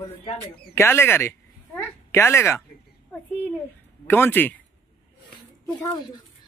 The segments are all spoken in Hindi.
क्या लेगा रे? क्या लेगा? कौन सी?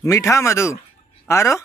मीठा मधु। आरो?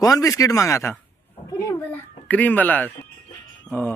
कौन बिस्किट मांगा था? क्रीम वाला। क्रीम वाला ओ।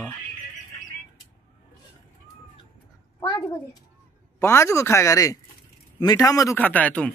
पाँच को दे पाँच को खाएगा रे। मीठा मधु खाता है तुम।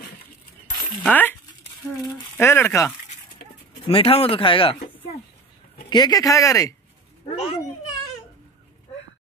हैं हाँ ए लड़का मीठा मधु खाएगा? अच्छा। के के खाएगा रे? हाँ,